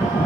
Thank